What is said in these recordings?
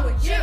wrong with you?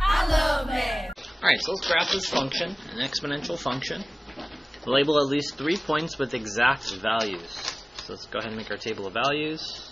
I love math. Alright, so let's graph this function, an exponential function. Label at least three points with exact values. So let's go ahead and make our table of values.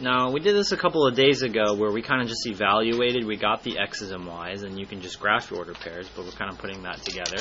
Now, we did this a couple of days ago where we kind of just evaluated, we got the x's and y's, and you can just graph your order pairs, but we're kind of putting that together.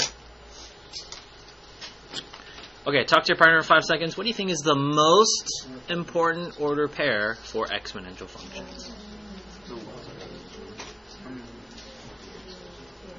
Okay, talk to your partner for five seconds. What do you think is the most important order pair for exponential functions?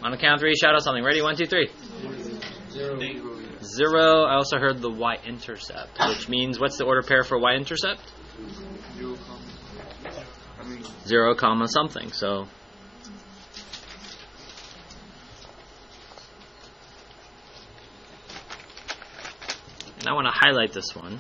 On the count of three, shout out something. Ready? One, two, three. Zero. I also heard the y-intercept, which means what's the order pair for y-intercept? Zero comma something. So And I want to highlight this one.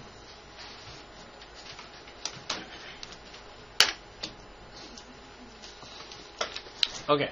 Okay.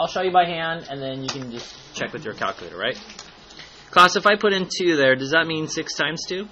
I'll show you by hand, and then you can just check with your calculator, right? Class, if I put in 2 there, does that mean 6 times 2?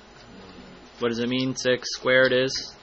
What does it mean? 6 squared is?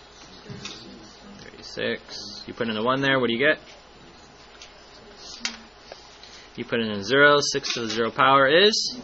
36. You put in a 1 there, what do you get? You put in a 0, 6 to the 0 power is?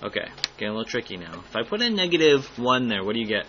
1. Okay, getting a little tricky now. If I put in negative 1 there, what do you get?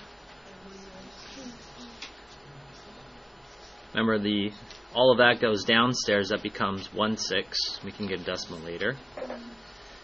Remember, the all of that goes downstairs. That becomes 1 6. We can get a decimal later.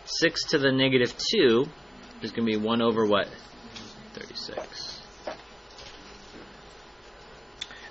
6 to the negative 2 is going to be 1 over what? 36.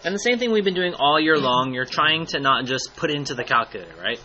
And the same thing we've been doing all year long. You're trying to not just put into the calculator, right?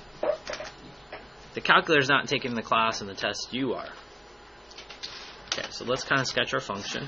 The calculator's not taking the class and the test, you are. Okay, so let's kind of sketch our function.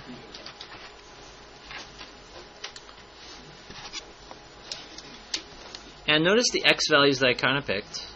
And notice the x values that I kind of picked.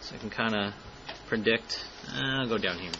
So I can kind of predict. Uh, I'll go down here.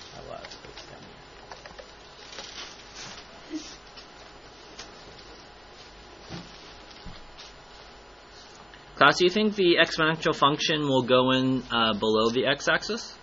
Class, do you think the exponential function will go in uh, below the x-axis?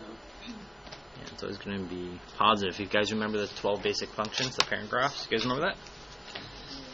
No. Yeah, it's always going to be positive. You guys remember the 12 basic functions, the parent graphs? You guys remember that?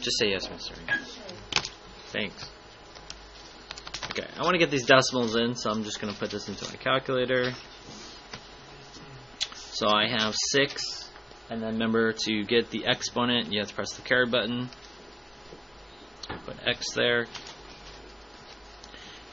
Just say yes, Mr. Thanks. Okay, I want to get these decimals in, so I'm just going to put this into my calculator. So I have 6, and then remember to get the exponent, you have to press the caret button. Put x there.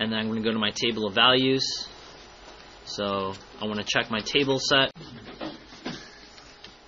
And then I'm going to go to my table of values. So I want to check my table set.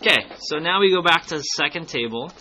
Okay, so now we go back to the second table.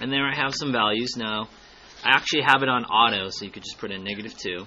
And there I have some values. Now, I actually have it on auto, so you could just put in negative 2.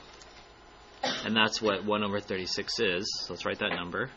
And that's what 1 over 36 is. So let's write that number.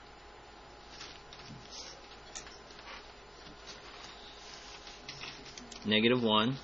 Negative 1.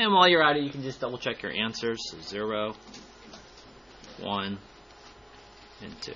And while you're at it, you can just double check your answers. So 0, 1, and 2.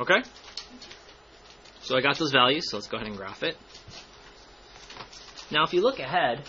Okay? So I got those values, so let's go ahead and graph it. Now, if you look ahead,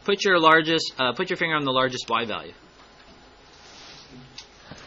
put your largest, uh, put your finger on the largest y value.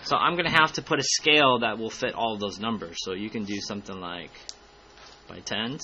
So I'm going to have to put a scale that will fit all those numbers. So you can do something like by tens.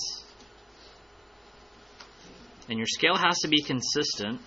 And your scale has to be consistent.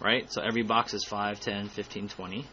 Right? So every box is 5, 10, 15, 20.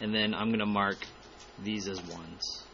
And then I'm going to mark these as ones.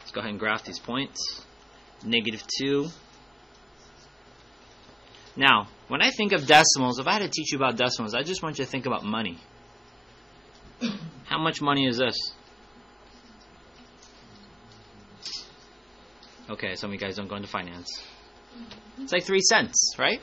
Let's go ahead and graph these points. Negative 2. Now, when I think of decimals, if I had to teach you about decimals, I just want you to think about money. How much money is this? Okay, some of you guys don't go into finance. It's like 3 cents, right?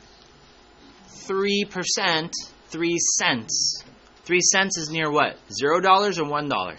3%, 3 cents. 3 cents is near what? $0 or $1?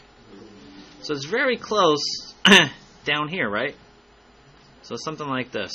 So it's very close down here, right? So something like this.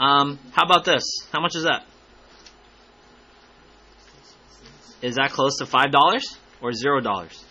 Um, how about this? How much is that? Is that close to $5 or $0? It's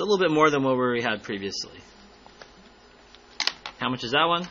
A little bit more than what we had previously. How much is that one?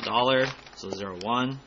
A dollar. So zero one.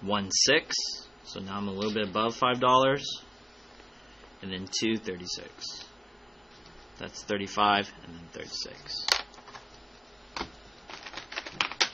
One six. So now I'm a little bit above five dollars. And then two thirty six. That's thirty five and then thirty six.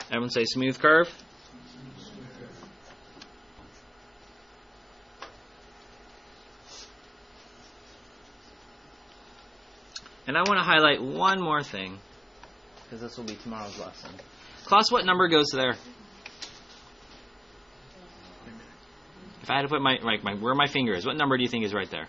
Everyone say smooth curve. And I want to highlight one more thing, because this will be tomorrow's lesson. Class, what number goes there? If I had to put my, like my where my finger is, what number do you think is right there?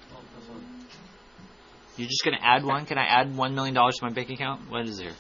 You're just gonna add one? Can I add one million dollars to my bank account? What is here?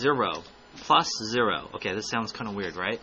Zero. Plus zero. Okay, this sounds kind of weird, right?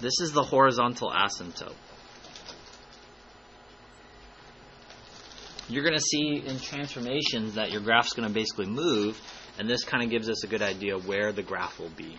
This is the horizontal asymptote. you're going to see in transformations that your graph's going to basically move, and this kind of gives us a good idea where the graph will be.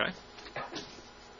Okay?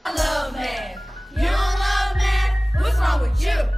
Love math. You don't love math? What's wrong with you?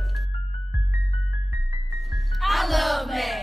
I love math.